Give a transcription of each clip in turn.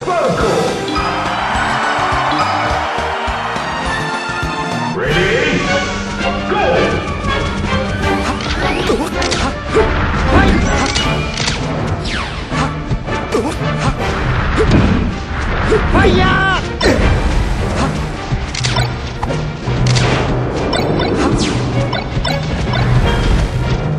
Boom!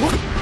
Ooh.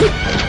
Mid!